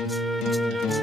Música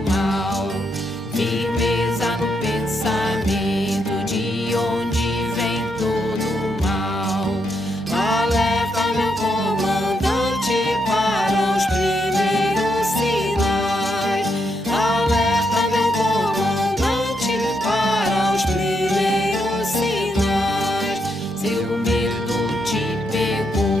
seu medo te pegou,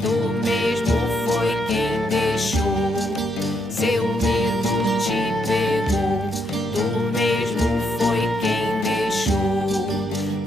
tu mesmo foi quem deixou. Seu medo te pegou, tu mesmo foi quem deixou.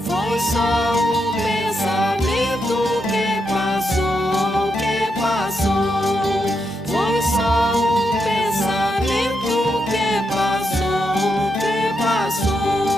Foi só um pensamento que passou, que passou. Foi só um pensamento que passou, que passou.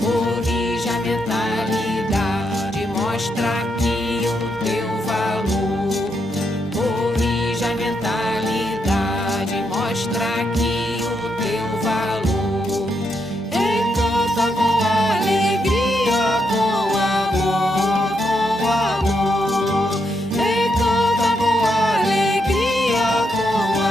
Corrija a metade mostrar